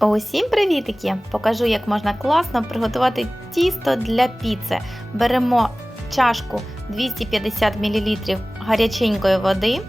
Усім привітики! Покажу, як можна класно приготувати тісто для піци. Беремо чашку 250 мл гаряченької води,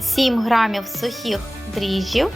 7 грамів сухих дріжджів,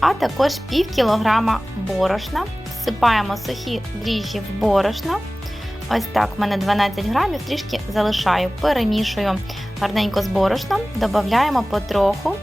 а також пів кілограма борошна. Всипаємо сухі дріжджі в борошно. Ось так, в мене 12 грамів, трішки залишаю, перемішую гарненько з борошном, додаємо потроху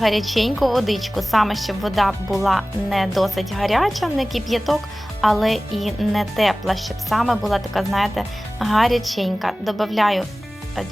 гаряченьку водичку, саме щоб вода була не досить гаряча, не кип'яток, але і не тепла, щоб саме була така, знаєте, гаряченька. Добавляю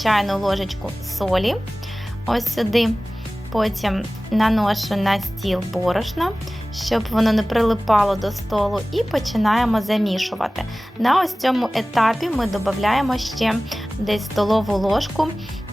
чайну ложечку солі ось сюди. Потім наношу на стіл борошно, щоб воно не прилипало до столу, і починаємо замішувати. На ось цьому етапі ми додаємо ще десь столову ложку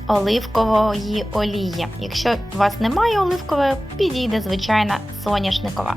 оливкової олії. Якщо у вас немає оливкової, підійде звичайна соняшникова.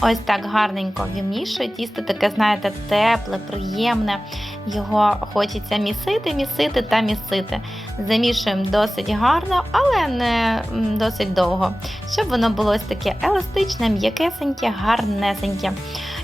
Ось так гарненько вимішую. Тісто таке, знаєте, тепле, приємне. Його хочеться місити, місити та місити. Замішуємо досить гарно, але не досить довго, щоб воно було ось таке еластичне, м'якесеньке, гарнесеньке.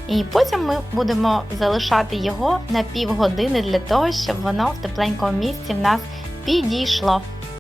І потім ми будемо залишати його на півгодини для того, щоб воно в тепленькому місці в нас підійшло.